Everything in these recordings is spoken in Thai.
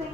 เอ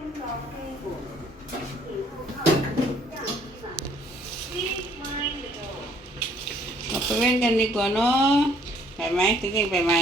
าไปเล่นกันดีกว่าเนาะไปไหมติ๊กติ๊กไปไหม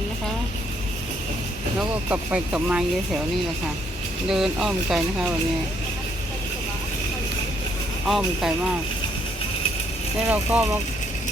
กันนะคะ แล้วก็กลับไปกลับมาอยู่แถวนี้แหละค่ะ เดินอ้อมไกลนะคะวันนี้ อ้อมไกลมาก แล้วเราก็มา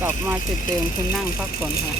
กลับมาจุดเดิมคือนั่งพักผ่อนค่ะ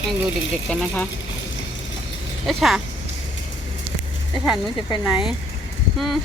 ให้ดูเด็กๆกันนะคะเอ๊ะฉะเอ๊ะฉะหนูจะไปไหนอืม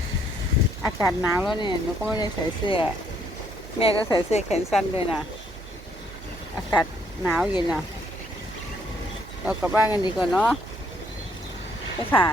อากาศหนาวแล้วเนี่ยหนูก็ไม่ได้ใส่เสื้อ แม่ก็ใส่เสื้อแขนสั้นด้วยนะอากาศหนาวเย็นอะ เรากลับบ้านกันดีกว่าเนาะไม่ค่ะ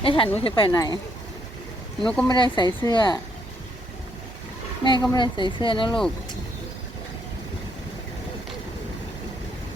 ไม่ค่ะหนูจะไปไหนหนูก็ไม่ได้ใส่เสื้อ แม่ก็ไม่ได้ใส่เสื้อนะลูก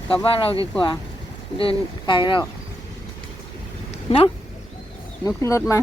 กลับบ้านเราดีกว่า เดินไกลแล้วเนาะหนูขึ้นรถมา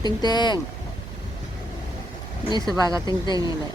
เต้งๆนี่สบายกับเต้งๆนี่แหละ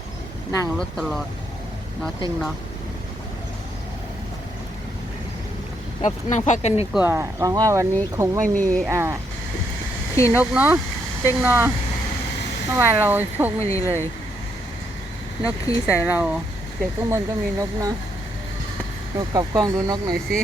นั่งรถตลอด เนาะเต้งเนาะเรานั่งพักกันดีกว่า หวังว่าวันนี้คงไม่มีอ่าขี่นกเนาะเต้งเนาะเมื่อวานเราโชคไม่ดีเลย นกขี้ใส่เราเด็กข้างบนก็มีนกเนาะดูกลับกล้องดูนกหน่อยสิ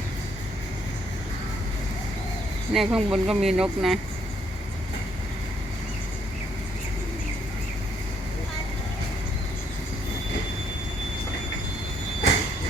เนี่ยข้างบนก็มีนกนะ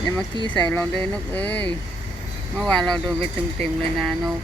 อย่า มาขี้ใส่เราเลยนกเอ้ย เมื่อวานเราโดนไปเต็มๆเลยนะนก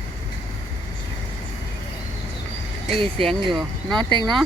ได้ยินเสียงอยู่เนาะเต็งเนาะ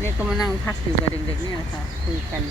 นี่ก็มานั่งพักอยู่กับเด็กๆเนี่ยแหละค่ะ คุยกัน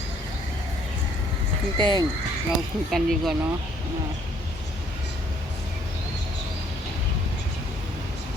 พี่เต้งเราคุยกันดีกว่าเนาะอ่า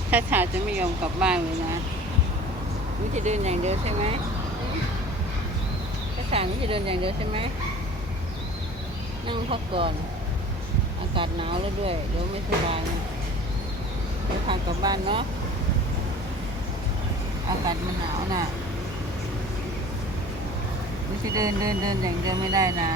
ถ้าชาจะไม่ยอมกลับบ้านเลยนะวิจะเดินอย่างเดียวใช่ไหมถ้าชาวิจะเดินอย่างเดียวใช่ไหม นั่งพักก่อน อากาศหนาวแล้วด้วย เดี๋ยวไม่สบายนะเดี๋ยวพากลับบ้านเนาะ อากาศมันหนาวน่ะไม่ใช่เดินเดินเดินอย่างเดียวไม่ได้นะ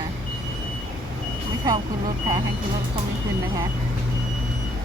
ไม่ชอบขึ้นรถค่ะ ให้ขึ้นรถเขาไม่ขึ้นนะคะ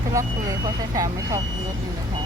ทุลักทุเลเพราะช้าๆไม่ชอบขึ้นรถนี่นะคะ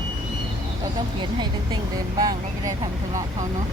เราต้องเปลี่ยนให้เต้งๆเดินบ้างเราจะได้ทำธุระเขาเนาะ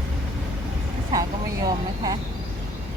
ช้าก็ไม่ยอมนะคะ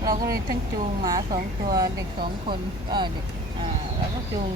เราก็เลยทั้งจูงหมาสองตัวเด็กสองคนเออเด็กอ่าแล้วก็จูง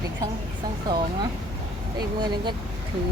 เด็กทั้งทั้งสองนะอีกมือหนึงก็ถือ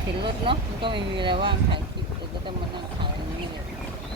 เข็นรถเนาะมันก็ไม่มีอะไรว่างถ่ายคลิปแต่ก็จะมานั่งถ่ายตรงนี้เลย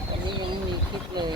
วันนี้ยังไม่มีคลิปเลย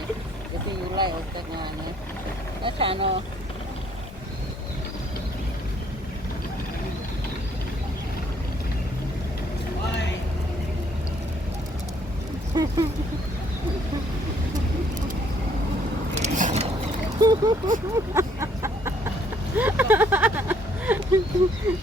เดี๋ยวพี่ยูไล่ออกจากงานนะแล้วชาโน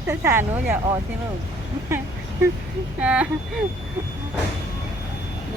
ถ้าชาโนอย่าออกที่ลูก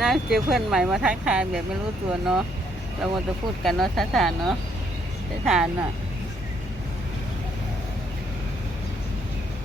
น่าเจอเพื่อนใหม่มาทักทายแบบไม่รู้ตัวเนาะ เราควรจะพูดกันเนาะช้าๆเนาะช้าๆน่ะ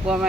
กลัวไหม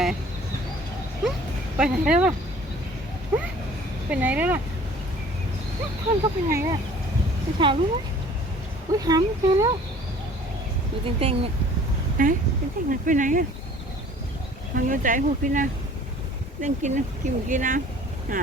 ไปไหนแล้วล่ะไปไหนแล้วล่ะเพื่อนเขาไปไหนอะช้าๆรู้ไหมอุ้ยหาไม่เจอแล้ว ดูเต้งๆเนี่ยเอ๊ะเต้งๆมันไปไหนอะทางกระจายหูพี่นะเล่นกินนะกินเมื่อกี้นะอ่า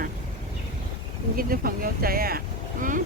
กินกินจะฝังเยาใจอะอืม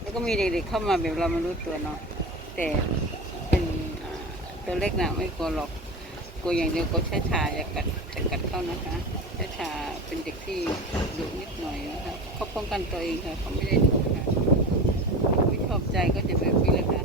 แล้วก็มีเด็กๆเข้ามาแบบเราไม่รู้ตัวเนาะแต่เป็นอ่าตัวเล็กนะไม่กลัวหรอก กลัวอย่างเดียวก็ช้าชาอย่ากัดจะกัดเข้านะคะช้าชาเป็นเด็กที่ดุนิดหน่อยนะคะเขาป้องกันตัวเองค่ะเขาไม่ได้ดุค่ะไม่ชอบใจก็จะแบบนี้แหละค่ะ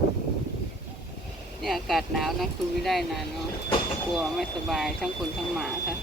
เนี่ยอากาศหนาวนะคือไม่ได้นานเนาะกลัวไม่สบายทั้งคนทั้งหมาค่ะ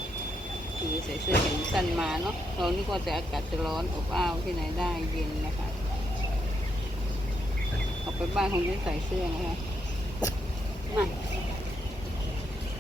คือใส่เสื้อแขนสั้นมาเนาะเรานึกว่าจะอากาศจะร้อนอบอ้าวที่ไหนได้เย็นนะคะออกไปบ้านคงจะใส่เสื้อนะคะมา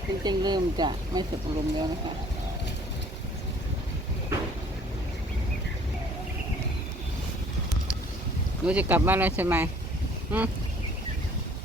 จริงเริ่มจะไม่สบอารมณ์แล้วนะคะหนูจะกลับบ้านแล้วใช่ไหมอืม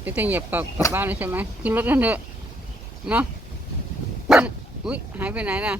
จะต้องเหยียบกลับกลับบ้านแล้วใช่ไหมขึ้นรถกันเถอะเนาะอุ้ยหายไปไหนล่ะ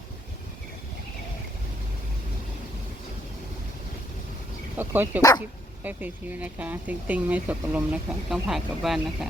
ก็ขอจบคลิปไปเพียงเท่านี้นะคะจริงๆ ไม่สบอารมณ์นะคะ ต้องพากลับบ้านนะคะ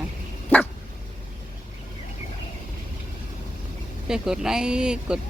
ช่วยกดไลค์กด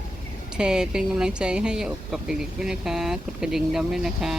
แชร์เป็นกำลังใจให้ยายอบกับเด็กๆด้วยนะคะ กดกระดิ่งดำด้วยนะคะ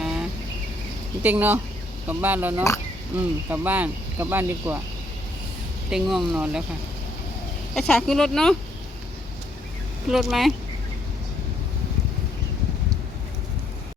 จริงๆเนาะกลับบ้านแล้วเนาะอืมกลับบ้านกลับบ้านดีกว่าเต็งง่วงนอนแล้วค่ะไอ้ฉากขึ้นรถเนาะขึ้นรถไหม